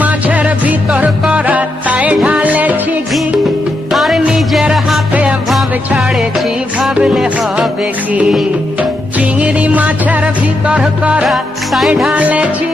মাছের ভিতর করা, তাই ঢালেছি ঘি। আর নিজের হাতে ভাব ছাড়েছি, ভাবলে হবে কি? চিংড়ি মাছের ভিতর করা, তাই ঢালেছি